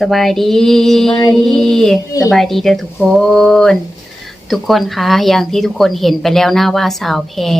สบายดีสบายดี สบายดีเด้อทุกคน ทุกคนคะอย่างที่ทุกคนเห็นไปแล้วนะว่าสาวแพร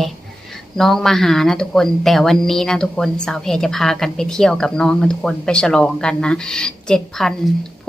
น้องมาหานะทุกคน แต่วันนี้นะทุกคนสาวแพรจะพากันไปเที่ยวกับน้องนะทุกคนไปฉลองกันนะเจ็ดพัน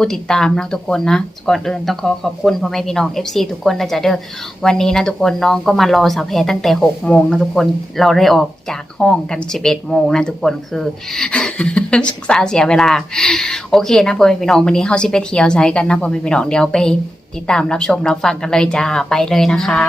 ผู้ติดตามนะทุกคนนะ ก่อนอื่นต้องขอขอบคุณพ่อแม่พี่น้อง FC ทุกคนนะจ๊ะเด้อวันนี้นะทุกคนน้องก็มารอสาวแพรตั้งแต่หกโมงนะทุกคนเราได้ออกจากห้องกันสิบเอ็ดโมงนะทุกคนคือศึกษาเสียเวลา โอเคนะพ่อแม่พี่น้องวันนี้เฮาสิไปเที่ยวใช้กันนะพ่อแม่พี่น้องเดี๋ยวไปติดตามรับชมรับฟังกันเลยจ้าไปเลยนะคะ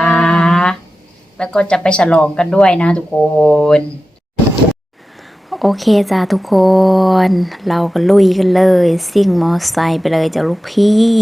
แล้วก็จะไปฉลองกันด้วยนะทุกคน โอเคจ้าทุกคน เราก็ลุยกันเลย ซิ่งมอไซค์ไปเลยจ้าลูกพี่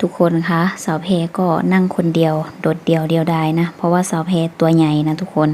ทุกคนคะสาวเพก็นั่งคนเดียว โดดเดียวเดียวดายนะ เพราะว่าสาวเพตัวใหญ่นะทุกคน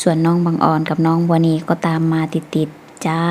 ส่วนน้องบางอ่อนกับน้องบัวนีก็ตามมาติดๆจ้า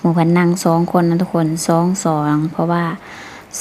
หมู่พันนั่งสองคนนะทุกคนสองสองเพราะว่า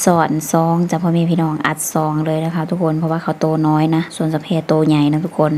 สอนซองจะพ่อแม่พี่น้องอัดซองเลยนะคะ ทุกคนเพราะว่าเขาโตน้อยนะ ส่วนสะเพโตใหญ่นะทุกคน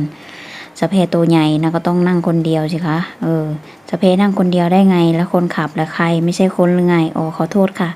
สะเพโตใหญ่นะก็ต้องนั่งคนเดียวสิคะเออสะเพนั่งคนเดียวได้ไง แล้วคนขับและใคร ไม่ใช่คนหรือไงอ๋อขอโทษค่ะ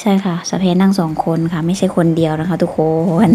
ใช่ค่ะสะเพนั่งสองคนค่ะ ไม่ใช่คนเดียวนะคะ ทุกคน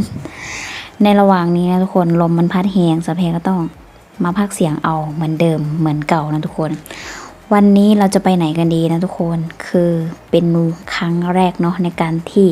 ในระหว่างนี้นะทุกคนลมมันพัดแหงสะเพก็ต้องมาพักเสียงเอาเหมือนเดิมเหมือนเก่านะทุกคน วันนี้เราจะไปไหนกันดีนะทุกคนคือเป็นครั้งแรกเนาะในการที่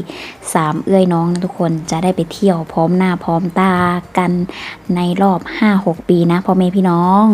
สามเอื้อยน้องนะทุกคนจะได้ไปเที่ยวพร้อมหน้าพร้อมตากันในรอบ 5-6 ปีนะพ่อแม่พี่น้อง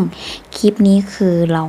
คลิปนี้คือเรา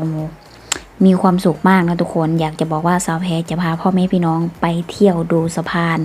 มีความสุขมากนะทุกคนอยากจะบอกว่าสาวแพรจะพาพ่อแม่พี่น้องไปเที่ยวดูสะพาน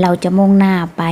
เราจะมุ่งหน้าไป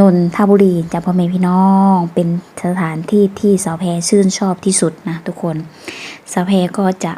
นนทบุรีจาพ่อแม่พี่น้อง เป็นสถานที่ที่สาวแพรชื่นชอบที่สุดนะทุกคนสาวแพรก็จะ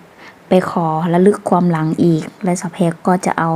ไปขอระลึกความหลังอีก และสาวแพรก็จะเอา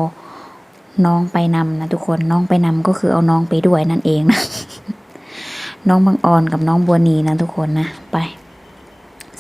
น้องไปนำนะทุกคนน้องไปนำก็คือเอาน้องไปด้วยนั่นเองนะน้องบางออนกับน้องบัวนีนะทุกคนนะไป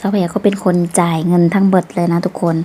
สาวแพรก็เป็นคนจ่ายเงินทั้งเบิดเลยนะทุกคน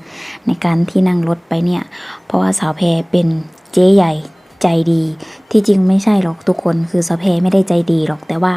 ในการที่นั่งรถไปเนี่ย เพราะว่าสาวแพรเป็นเจ๊ใหญ่ใจดี ที่จริงไม่ใช่หรอกทุกคนคือสาวแพรไม่ได้ใจดีหรอกแต่ว่า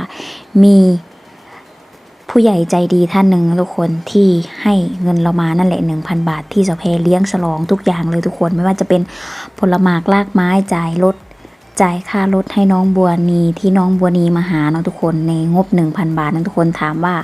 มีผู้ใหญ่ใจดีท่านหนึ่งทุกคนที่ให้เงินเรามานั่นแหละหนึ่งพันบาทที่สาวแพรเลี้ยงฉลองทุกอย่างเลยทุกคนไม่ว่าจะเป็นผลหมากลากไม้จ่ายรถจ่ายค่ารถให้น้องบัวนีที่น้องบัวนีมาหาเนาะทุกคนในงบหนึ่งพันบาทนะทุกคนถามว่า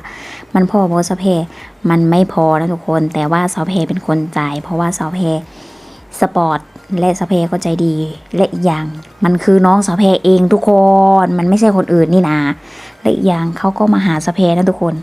มันพอบอสาวแพรมันไม่พอนะทุกคน แต่ว่าสาวแพรเป็นคนจ่าย เพราะว่าสาวแพรสปอร์ต และสะเพก็ใจดีและอีกอย่างมันคือน้องสะเพเองทุกคนมันไม่ใช่คนอื่นนี่นะและอีกอย่างเขาก็มาหาสะเพนะทุกคน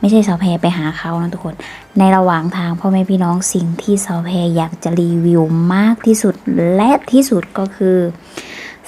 ไม่ใช่สะเพไปหาเขานะทุกคน ในระหว่างทางพ่อแม่พี่น้องสิ่งที่สะเพอยากจะรีวิวมากที่สุดและที่สุดก็คือ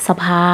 สะพา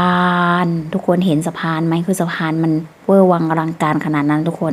น ทุกคนเห็นสะพานไหมคือสะพานมันเวอร์วังอลังการขนาดนั้นทุกคน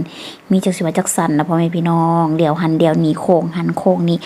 มีจักรสิวจักรสันนะพ่อแม่พี่น้องเดี่ยวหันเดี่ยวหนีโค้งหันโค้งนี้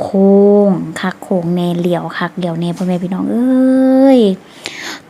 โค้งคักโค้งเนเหลี่ยวคักเดี่ยวเนพ่อแม่พี่น้องเอ้ย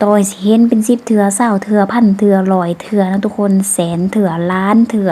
ตอยเห็นเป็นสิบเถื่อเศร้าเถื่อพันเถื่อลอยเถื่อนะทุกคนแสนเถื่อล้านเถื่อ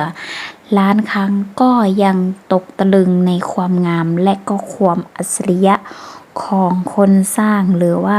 ล้านครั้งก็ยังตกตะลึงในความงามและก็ความอัจฉริยะของคนสร้างหรือว่า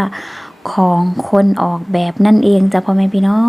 ของคนออกแบบนั่นเองจ้ะพ่อแม่พี่น้อ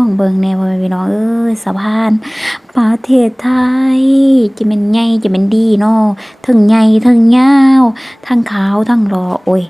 ง เบิ่งแน่พ่อแม่พี่น้องเอ้ยสะพานประเทศไทยจะเป็นใหญ่จะเป็นดีเนาะทั้งใหญ่ทั้งยาวทั้งขาวทั้งรอโอ้ย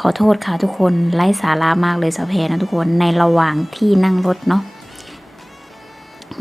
ขอโทษค่ะทุกคนไร้สาระมากเลยสะเพนะทุกคนในระหว่างที่นั่งรถเนาะ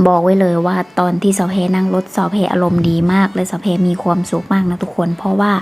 บอกไว้เลยว่าตอนที่สาวเพนั่งรถสาวเพอารมณ์ดีมากเลยสาวเพมีความสุขมากนะทุกคน เพราะว่า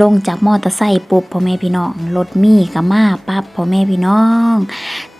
ลงจากมอเตอร์ไซค์ปุ๊บพ่อแม่พี่น้องรถมีกับมาปั๊บพ่อแม่พี่น้อง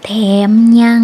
แถมยัง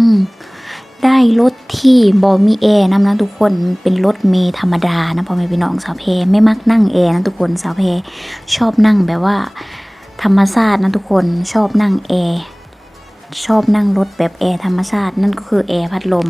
ได้รถที่บอมีแอร์นำนะทุกคนเป็นรถเมล์ธรรมดานะพ่อแม่พี่น้องสาวเพไม่มักนั่งแอร์นะทุกคนสาวเพชอบนั่งแบบว่า ธรรมชาตินะทุกคนชอบนั่งแอร์ชอบนั่งรถแบบแอร์ธรรมชาตินั่นก็คือแอร์พัดลม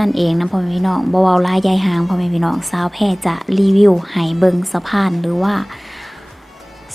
นั่นเองนะพ่อแม่พี่น้องบเวาลายยายหางพ่อแม่พี่น้องสาวแพทย์จะรีวิวให้เบิงสะพานหรือว่า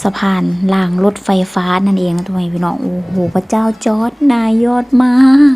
สะพานรางรถไฟฟ้านั่นเองนะทุกคนพี่น้องโอ้โหพระเจ้าจอร์ดนายยอดมาก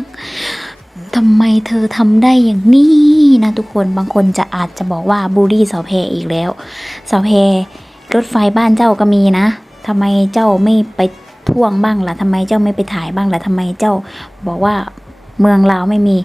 ทำไมเธอทำได้อย่างนี้นะทุกคนบางคนจะอาจจะบอกว่าบูลลี่สาวแพอีกแล้วสาวแพรรถไฟบ้านเจ้าก็มีนะทำไมเจ้าไม่ไปท่วงบ้างล่ะทำไมเจ้าไม่ไปถ่ายบ้างล่ะทำไมเจ้าบอกว่าเมืองลาวไม่มี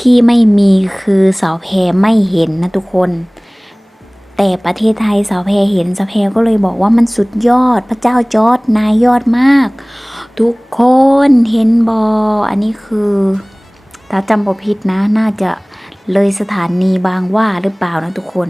ที่ไม่มีคือเสาแพรไม่เห็นนะทุกคน แต่ประเทศไทยเสาแพรเห็นเสาแพรก็เลยบอกว่ามันสุดยอด พระเจ้าจอดนายยอดมาก ทุกคนเห็นบออันนี้คือถ้าจำบ่ผิดนะน่าจะเลยสถานีบางว่าหรือเปล่านะทุกคน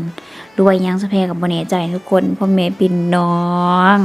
ด้วยยังสะเพกับบเนใจทุกคนพ่อแม่พี่น้อง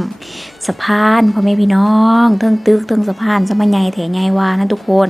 สะพานพ่อแม่พี่น้องเทิงตึกเทิงสะพานสมัยใหญ่แถใหญ่วานะทุกคน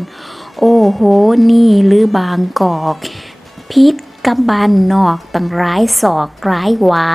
โอ้โหนี่หรือบางกอกพิษกับบานนอกต่างร้ายศอกร้ายวา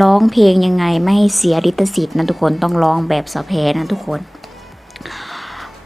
ร้องเพลงยังไงไม่ให้เสียดิตสิทธิ์นะทุกคนต้องร้องแบบสะเพนะทุกคน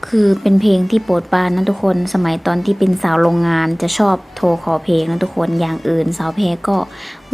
คือเป็นเพลงที่โปรดปานนะทุกคน สมัยตอนที่เป็นสาวโรงงานจะชอบโทรขอเพลงนะทุกคน อย่างอื่นสาวเพก็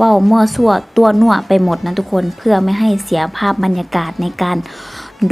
ว้ามั่วซั่วตัวนัวไปหมดนะทุกคนเพื่อไม่ให้เสียภาพบรรยากาศในการ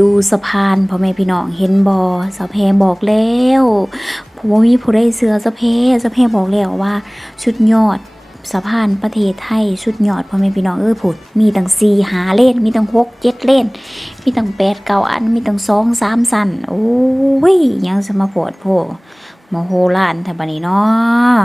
ดูสะพานพ่อแม่พี่น้องเห็นบอสาวเพบอกแล้วผมว่ามีผู้ได้เสือสะเพสะเพบอกแล้วว่าชุดยอด สะพานประเทศไทยชุดยอดพ่อแม่พี่น้องเออผุดมีตั้งสี่หาเล่น มีตั้งหกเจ็ดเล่น มีตั้งแปดเก้าอัน มีตั้งสองสามสันโอ้ยยังสมาโพดโพโมโหลานแถบนี้เนาะ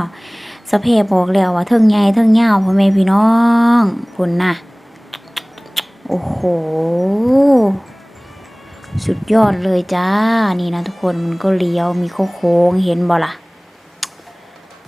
สะเพบอกแล้วว่าเทิงใหญ่เทิงยาวพ่อแม่พี่น้องคุณนะโอ้โห สุดยอดเลยจ้า นี่นะทุกคนมันก็เลี้ยวมีโค้งเห็นบ่ล่ะ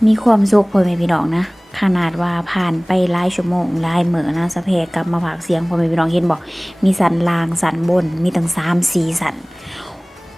มีความสุขพ่อแม่พี่น้องนะ ขนาดว่าผ่านไปหลายชั่วโมงหลายเหมือนะสะเพกลับมาผากเสียงพ่อแม่พี่น้องเห็นบอก มีสันลางสันบน มีตั้งสามสีสัน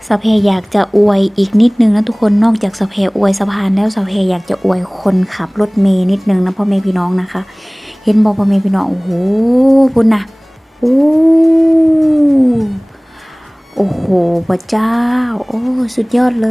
สะเพอยากจะอวยอีกนิดนึงนะทุกคนนอกจากสะเพอวยสะพานแล้วสะเพอยากจะอวยคนขับรถเมย์นิดนึงนะพ่อแม่พี่น้องนะคะ เห็นบอกพ่อแม่พี่น้องโอ้โหพุ่นนะโอ้โอ้โหพระเจ้า โอ้ สุดยอดเล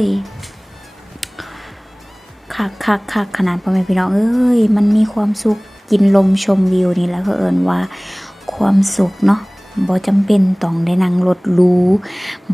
ย คักคักคักขนาดพ่อแม่พี่น้องเอ้ยมันมีความสุขกินลมชมวิวนี่แล้วก็เอินว่าความสุขเนาะบ่จำเป็นต้องได้นั่งรถรู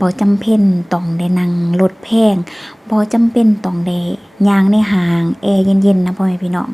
บ่จำเป็นต้องได้นั่งรถแพงบ่จำเป็นต้องได้ย่างในห้างแอร์เย็นๆนะพ่อแม่พี่น้อง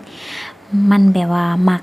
มันแบบว่ามัก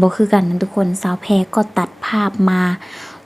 บ่คือกันนะทุกคนสาวแพรก็ตัดภาพมา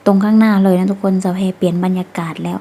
ตรงข้างหน้าเลยนะทุกคนสาวแพรเปลี่ยนบรรยากาศแล้ว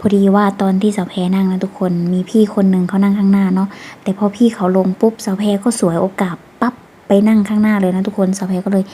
พอดีว่าตอนที่สาวแพรนั่งนะทุกคนมีพี่คนหนึ่งเขานั่งข้างหน้าเนาะแต่พอพี่เขาลงปุ๊บสาวแพรก็สวยโอกาสปั๊บไปนั่งข้างหน้าเลยนะทุกคนสาวแพรก็เลย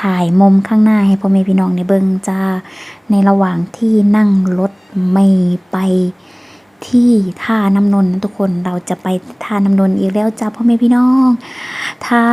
ถ่ายมุมข้างหน้าให้พ่อแม่พี่น้องในเบิงจ้าในระหว่างที่นั่งรถไม่ไปที่ท่าน้ำนนท์นะทุกคนเราจะไปท่าน้ำนนท์อีกแล้วจ้าพ่อแม่พี่น้องท่า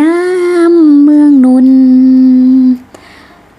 น้ำเมืองนน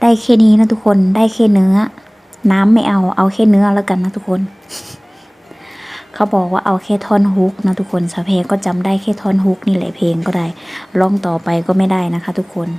ได้แค่นี้นะทุกคนได้แค่เนื้อ น้ำไม่เอาเอาแค่เนื้อแล้วกันนะทุกคน เขาบอกว่าเอาแค่ท่อนฮุกนะทุกคนสาเพลงก็จำได้แค่ท่อนฮุกนี่แหละเพลงก็ได้ร้องต่อไปก็ไม่ได้นะคะ ทุกคน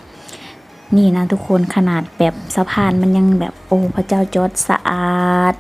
นี่นะทุกคนขนาดแบบสะพานมันยังแบบโอ้พระเจ้าจอดสะอาด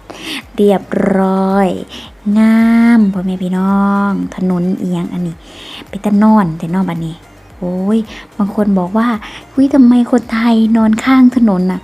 เรียบร้อย งามพ่อแม่พี่น้อง ถนนเอียงอันนี้ไปแตะนอนแต่นอนบันนี้โอ้ยบางคนบอกว่าวิทำไมคนไทยนอนข้างถนนน่ะ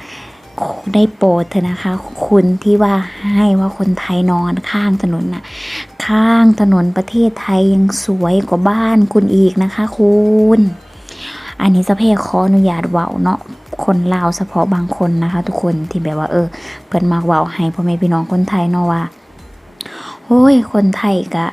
ได้โปรดเถอะนะคะ คุณที่ว่าให้ว่าคนไทยนอนข้างถนนน่ะ ข้างถนนประเทศไทยยังสวยกว่าบ้านคุณอีกนะคะ คุณ อันนี้สะเพขออนุญาตเว้าเนาะคนลาวเฉพาะบางคนนะคะ ทุกคนที่แบบว่าเออ เพิ่นมากเว้าให้พ่อแม่พี่น้องคนไทยเนาะว่าโอ้ยคนไทยกะ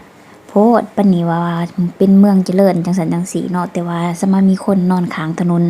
พดปานนี้ว่าเป็นเมืองเจริญจังสันจังสีเนาะแต่ว่าสมามีคนนอนข้างถนน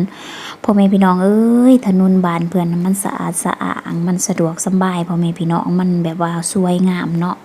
พ่อแม่พี่น้องเอ้ยถนนบานเพื่อนมันสะอาดสะอางมันสะดวกสบายพ่อแม่พี่น้องมันแบบว่าสวยงามเนาะ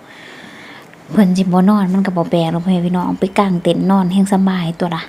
เพิ่อนสิบ่นอนมันก็บ่แปลกหรอกพ่อแม่พี่น้องไปกางเต็นท์นอนแฮงสบายตัวละ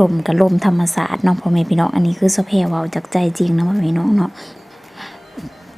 ลมกับลมธรรมศาสตร์เนาะพ่อแม่พี่น้องอันนี้คือสะเพเว้าจากใจจริงนะพ่อแม่พี่น้องเนาะ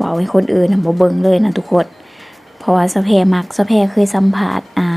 ว้าให้คนอื่นน่ะบ่เบิ่งเลยนะทุกคนเพราะว่าสะเพมักสะเพเคยสัมภาษณ์อ่า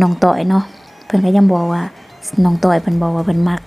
น้องต่อยเนาะเพิ่นก็ยังบอกว่าน้องต่อยเพิ่นบอกว่าเพิ่นมัก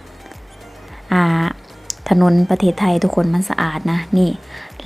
อ่าถนนประเทศไทยทุกคนมันสะอาดนะ นี่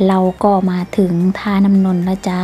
เราก็มาถึงท่าน้ำนนท์แล้วจ้า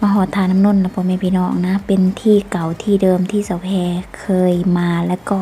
มาหอดท่าน้ำนนท์นะพ่อแม่พี่น้องนะ เป็นที่เก่าที่เดิมที่สาแพรเคยมาแล้วก็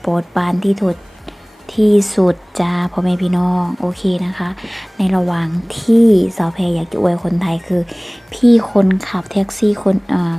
โปรดปานที่ถดที่สุดจ้าพ่อแม่พี่น้องโอเคนะคะ ในระหว่างที่สาวแพรอยากจะอวยคนไทยคือ พี่คนขับแท็กซี่คนเอ่อ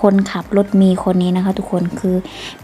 คนขับรถมีคนนี้นะคะ ทุกคนคือ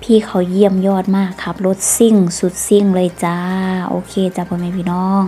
พี่เขาเยี่ยมยอดมากครับรถซิ่งสุดซิ่งเลยจ้า โอเคจ้าพ่อแม่พี่น้อง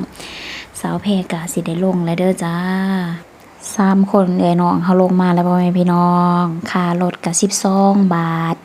สาวแพรกาสิได้ลงแล้วเด้อจ้าสามคนเอ้น้องเขาลงมาแล้วพ่อแม่พี่น้องค่ารถกับสิบสองบาท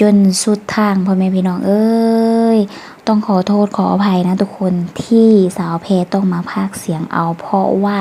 จนสุดทางพ่อแม่พี่น้องเอ้ยต้องขอโทษขออภัยนะทุกคนที่สาวแพรต้องมาพากเสียงเอาเพราะว่า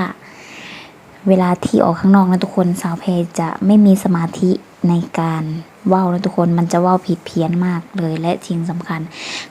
เวลาที่ออกข้างนอกนะทุกคนสาวเพจะไม่มีสมาธิในการว่าวนะทุกคนมันจะว่าวผิดเพี้ยนมากเลยและสิ่งสำคัญ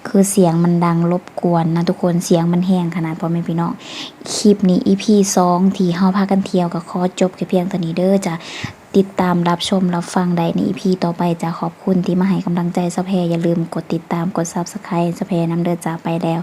คือเสียงมันดังรบกวนนะทุกคนเสียงมันแห้งขนาดพ่อแม่พี่น้องคลิปนี้อีพีสองที่เฮาพากันเที่ยวกับขอจบแค่เพียงเท่านี้เด้อจะ ติดตามรับชมรับฟังได้ใน EP ต่อไปจะขอบคุณที่มาให้กำลังใจสแพรอย่าลืมกดติดตามกด Subscribe สแพรน้ำเดือจ้าไปแล้ว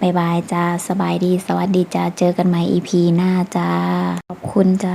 บายบายจ้าสบายดี สวัสดีจ้าเจอกันใหม่อีพีหน้าจ้าขอบคุณจ้า